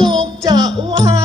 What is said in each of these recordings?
ลูกจะว่า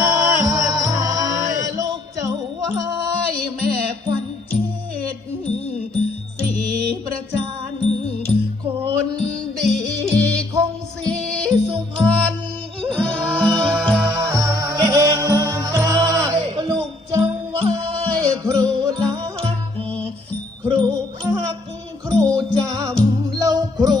จำแล้วครู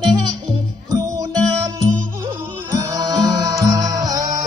แนะครูนำ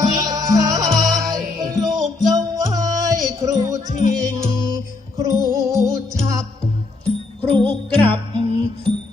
วิชาลูกจะไหวครูชิงครูฉับ ครูกลับ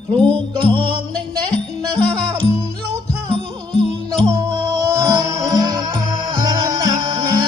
ครูกลองในแนะนำแล้วทำนองมหนักหนา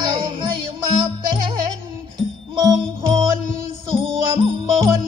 แล้วให้มาเป็น มงคลสวมบน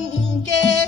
เกษ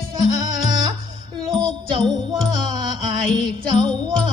เจ้าว่า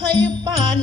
ให้ปั่น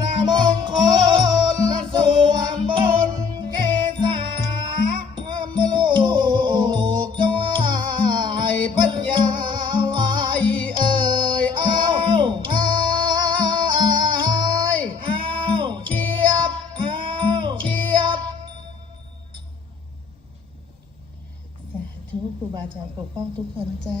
ธุครูบาอาจารย์ปกป้องทุกคนจ้า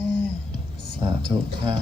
สาธุค่ะ